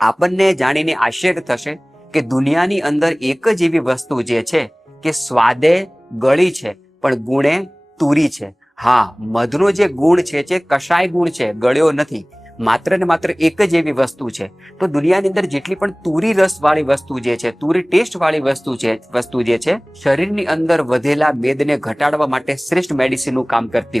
આપણને જાણીને આશ્ચર્ય થશે કે દુનિયાની અંદર એક જ એવી વસ્તુ જે છે કે સ્વાદે ગળી છે, પણ ગુણે તુરી છે. હા, મધનો જે ગુણ છે, જે કશાય ગુણ છે, ગળ્યો નથી. માત્ર ને માત્ર એક જ એવી વસ્તુ છે. તો દુનિયાની અંદર જેટલી પણ તુરી રસ વાળી વસ્તુ જે છે, તુરી ટેસ્ટ વાળી વસ્તુ છે, વસ્તુ જે છે, શરીરની અંદર વધેલા મેદને ઘટાડવા માટે શ્રેષ્ઠ મેડિસિનનું કામ કરતી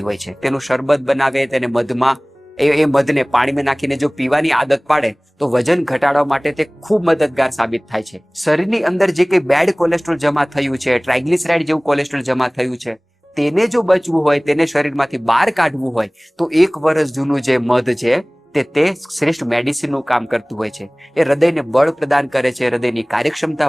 હોય છે. તેનું શરબત બનાવે, તેને મધમાં એ એ મધને પાણીમાં નાખીને જો પીવાની આદત પાડે, તો વજન ઘટાડવા માટે તે ખૂબ મદદગાર સાબિત થાય છે. શરીરની અંદર જે કંઈ બેડ કોલેસ્ટ્રોલ જમા થયું છે ટ્રાઇગ્લિસરાઇડ જેવું કોલેસ્ટ્રોલ જમા થયું છે, તેને જો બચવું હોય, તેને શરીરમાંથી બહાર કાઢવું હોય, તો એક વર્ષ જૂનું જે મધ છે, તે તે શ્રેષ્ઠ મેડિસિનનું કામ કરતું હોય છે. એ હૃદયને બળ પ્રદાન કરે છે, હૃદયની કાર્યક્ષમતા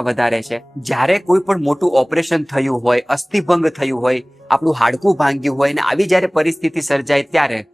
વધારે છે. જ્યારે કોઈ પણ મોટું ઓપરેશન થયું હોય, અસ્થિભંગ થયું હોય, આપણું હાડકું ભાંગ્યું હોય અને આવી જ્યારે પરિસ્થિતિ સર્જાય ત્યારે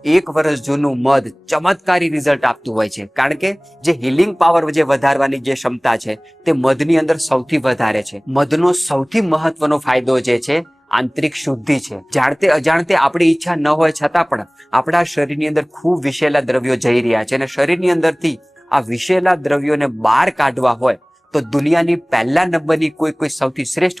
એક વર્ષ જૂનું મધ ચમત્કારી રિઝલ્ટ આપતું હોય છે. કારણ કે જે હિલિંગ પાવર જે વધારવાની જે ક્ષમતા છે, તે મધની અંદર સૌથી વધારે છે. મધનો સૌથી મહત્વનો ફાયદો જે છે, આંતરિક શુદ્ધિ છે. જાણતે અજાણતે આપણી ઈચ્છા ન હોય છતાં પણ આપણા શરીરની અંદર ખૂબ વિશેલા દ્રવ્યો જઈ રહ્યા છે અને શરીરની અંદરથી આ વિશેલા દ્રવ્યોને બહાર કાઢવા હોય તો દુનિયાની પહેલા નંબરની કોઈ કોઈ સૌથી શ્રેષ્ઠ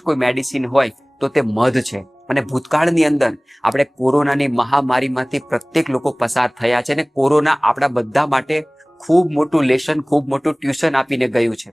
કોઈ મેડિસિન હોય તો તે મધ છે. અને ભૂતકાળની અંદર આપણે કોરોનાની મહામારીમાંથી પ્રત્યેક લોકો પસાર થયા છે અને કોરોના આપણા બધા માટે ખૂબ મોટું લેશન ખૂબ મોટું ટ્યુશન આપીને ગયું છે.